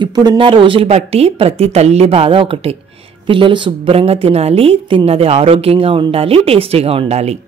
ఇప్పుడున్న రోజులు బట్టి ప్రతి తల్లి బాధ ఒకటే. పిల్లలు శుభ్రంగా తినాలి తిన్నది ఆరోగ్యంగా ఉండాలి టేస్టీగా ఉండాలి.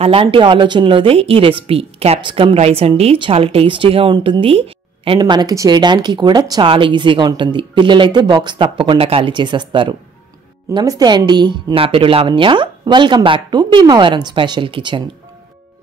అలాంటి ఆలోచనలోదే ఈ రెసిపీ. క్యాప్సికమ్ రైస్ అండి చాలా టేస్టీగా ఉంటుంది. అండ్ మనకి చేయడానికి కూడా చాలా ఈజీగా ఉంటుంది. పిల్లలైతే బాక్స్ తప్పకుండా ఖాళీ చేసేస్తారు. నమస్తే అండి. నా పేరు Lavanya. Welcome back to Bhimavaram special kitchen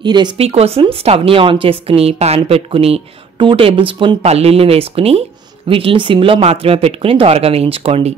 ఈ రెసిపీ కోసం స్టవ్ని ఆన్ చేసుకుని పాన్ పెట్టుకుని టూ టేబుల్ స్పూన్ పల్లీల్ని వేసుకుని వీటిని సిమ్లో మాత్రమే పెట్టుకుని దోరగా వేయించుకోండి.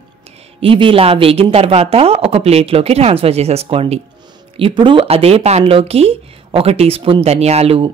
ఇవి ఇలా వేగిన తర్వాత ఒక ప్లేట్లోకి ట్రాన్స్ఫర్ చేసేసుకోండి. ఇప్పుడు అదే ప్యాన్లోకి ఒక టీ స్పూన్ ధనియాలు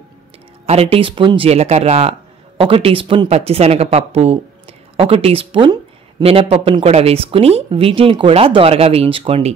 అర టీ స్పూన్ జీలకర్ర ఒక టీ స్పూన్ పచ్చిశనగపప్పు ఒక టీ స్పూన్ మినప్పప్పును కూడా వేసుకుని వీటిని కూడా దోరగా వేయించుకోండి.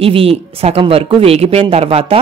ఇవి సగం వరకు వేగిపోయిన తర్వాత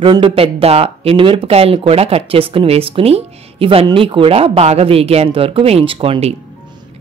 రెండు పెద్ద ఎండుమిరపకాయలను కూడా కట్ చేసుకుని వేసుకుని ఇవన్నీ కూడా బాగా వేగేంత వరకు వేయించుకోండి.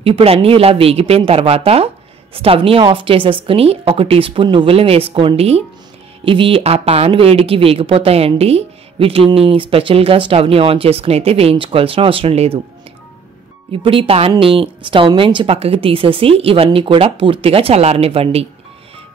ఇప్పుడు అన్నీ ఇలా వేగిపోయిన తర్వాత స్టవ్ని ఆఫ్ చేసేసుకుని ఒక టీ స్పూన్ నువ్వులు వేసుకోండి. ఇవి ఆ పాన్ వేడికి వేగిపోతాయండి. వీటిని స్పెషల్గా స్టవ్ని ఆన్ చేసుకుని అయితే వేయించుకోవాల్సిన అవసరం లేదు. ఇప్పుడు ఈ ప్యాన్ని స్టవ్ నుంచి పక్కకి తీసేసి ఇవన్నీ కూడా పూర్తిగా చల్లారనివ్వండి.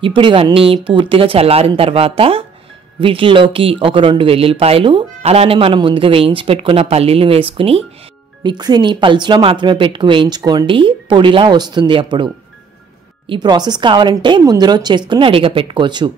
ఇప్పుడు ఇవన్నీ పూర్తిగా చల్లారిన తర్వాత వీటిల్లోకి ఒక రెండు వెల్లుల్లిపాయలు అలానే మనం ముందుగా వేయించి పెట్టుకున్న పల్లీలు వేసుకుని మిక్సీని పల్స్లో మాత్రమే పెట్టుకుని వేయించుకోండి. పొడిలా వస్తుంది అప్పుడు. ఈ ప్రాసెస్ కావాలంటే ముందు రోజు చేసుకుని రెడీగా పెట్టుకోవచ్చు.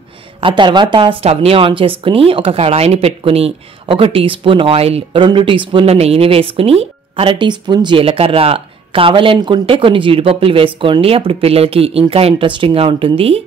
ఆ తర్వాత స్టవ్ని ఆన్ చేసుకుని ఒక కడాయిని పెట్టుకుని ఒక టీ స్పూన్ ఆయిల్ రెండు టీ స్పూన్ల నెయ్యిని వేసుకుని అర టీ స్పూన్ జీలకర్ర. కావాలి అనుకుంటే కొన్ని జీడిపప్పులు వేసుకోండి. అప్పుడు పిల్లలకి ఇంకా ఇంట్రెస్టింగ్గా ఉంటుంది.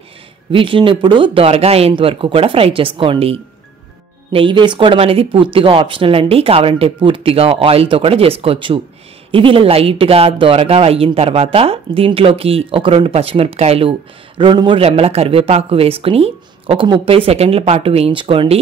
వీటిని ఇప్పుడు దొరగా అయ్యేంత వరకు కూడా ఫ్రై చేసుకోండి. నెయ్యి వేసుకోవడం అనేది పూర్తిగా ఆప్షనల్ అండి. కావాలంటే పూర్తిగా ఆయిల్తో కూడా చేసుకోవచ్చు. ఇవి ఇలా లైట్గా దోరగా అయిన తర్వాత దీంట్లోకి ఒక రెండు పచ్చిమిరపకాయలు రెండు మూడు రెమ్మల కరివేపాకు వేసుకుని ఒక ముప్పై సెకండ్ల పాటు వేయించుకోండి.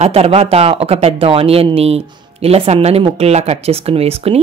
ఆ తర్వాత ఒక పెద్ద ఆనియన్ని ఇలా సన్నని ముక్కల్లా కట్ చేసుకుని వేసుకుని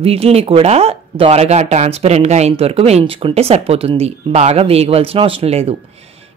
వీటిని కూడా దోరగా ట్రాన్స్పరెంట్గా అయ్యేంత వరకు వేయించుకుంటే సరిపోతుంది. బాగా వేగవలసిన అవసరం లేదు.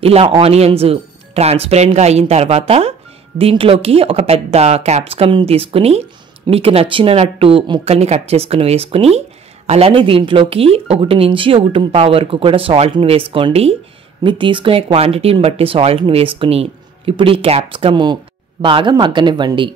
ఇలా ఆనియన్స్ ట్రాన్స్పరెంట్గా అయిన తర్వాత దీంట్లోకి ఒక పెద్ద క్యాప్సికమ్ని తీసుకుని మీకు నచ్చినట్టు ముక్కల్ని కట్ చేసుకుని వేసుకుని అలానే దీంట్లోకి ఒకటి నుంచి ఒకటి పావు వరకు కూడా సాల్ట్ని వేసుకోండి. మీరు తీసుకునే క్వాంటిటీని బట్టి సాల్ట్ని వేసుకుని ఇప్పుడు ఈ క్యాప్సికమ్ బాగా మగ్గనివ్వండి.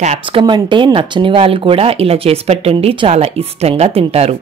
క్యాప్సికమ్ అంటే నచ్చని వాళ్ళు కూడా ఇలా చేసి పెట్టండి చాలా ఇష్టంగా తింటారు.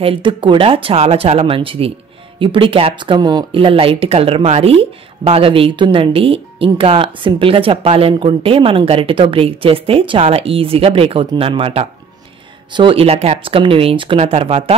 హెల్త్కి కూడా చాలా చాలా మంచిది. ఇప్పుడు ఈ క్యాప్సికమ్ ఇలా లైట్ కలర్ మారి బాగా వేగుతుందండి. ఇంకా సింపుల్గా చెప్పాలి అనుకుంటే మనం గరిటెతో బ్రేక్ చేస్తే చాలా ఈజీగా బ్రేక్ అవుతుంది అనమాట సో ఇలా క్యాప్సికమ్ని వేయించుకున్న తర్వాత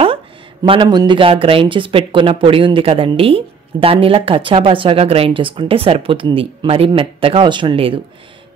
మనం ముందుగా గ్రైండ్ చేసి పెట్టుకున్న పొడి ఉంది కదండి. దాన్ని ఇలా కచ్చాబచ్చాగా గ్రైండ్ చేసుకుంటే సరిపోతుంది. మరి మెత్తగా అవసరం లేదు.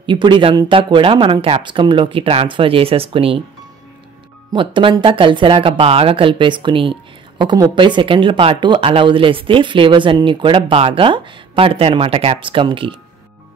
ఇప్పుడు ఇదంతా కూడా మనం క్యాప్సికంలోకి ట్రాన్స్ఫర్ చేసేసుకుని మొత్తం అంతా కలిసేలాగా బాగా కలిపేసుకుని ఒక ముప్పై సెకండ్ల పాటు అలా వదిలేస్తే ఫ్లేవర్స్ అన్నీ కూడా బాగా పడతాయి అన్నమాట క్యాప్సికమ్కి.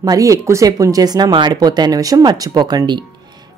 మరి ఎక్కువసేపు ఉంచేసినా మాడిపోతాయనే విషయం మర్చిపోకండి.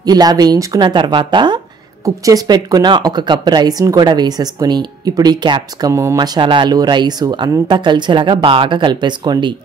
ఇలా వేయించుకున్న తర్వాత కుక్ చేసి పెట్టుకున్న ఒక కప్ రైస్ని కూడా వేసేసుకుని ఇప్పుడు ఈ క్యాప్సికమ్ మసాలాలు రైసు అంతా కలిసేలాగా బాగా కలిపేసుకోండి.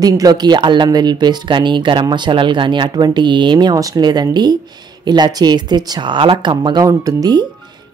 దీంట్లోకి అల్లం వెల్లుల్లి పేస్ట్ కానీ గరం మసాలాలు కానీ అటువంటి ఏమీ అవసరం లేదండి. ఇలా చేస్తే చాలా కమ్మగా ఉంటుంది.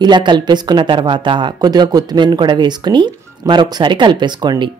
ఇలా కలిపేసుకున్న తర్వాత కొద్దిగా కొత్తిమీరను కూడా వేసుకుని మరొకసారి కలిపేసుకోండి.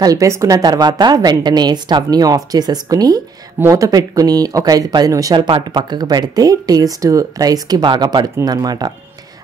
కలిపేసుకున్న తర్వాత వెంటనే స్టవ్ని ఆఫ్ చేసేసుకుని మూత పెట్టుకుని ఒక ఐదు పది నిమిషాల పాటు పక్కకు పెడితే టేస్ట్ రైస్కి బాగా పడుతుందన్నమాట.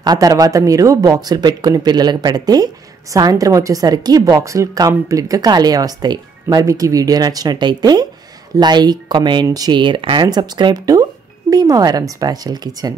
ఆ తర్వాత మీరు బాక్సులు పెట్టుకుని పిల్లలకు పెడితే సాయంత్రం వచ్చేసరికి బాక్సులు కంప్లీట్గా ఖాళీ వస్తాయి. మరి మీకు ఈ వీడియో నచ్చినట్టయితే like comment share and subscribe to Bhimavaram special kitchen.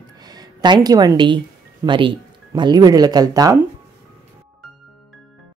Thank you అండి. మరి మళ్ళీ వీడియోలోకి వెళ్తాం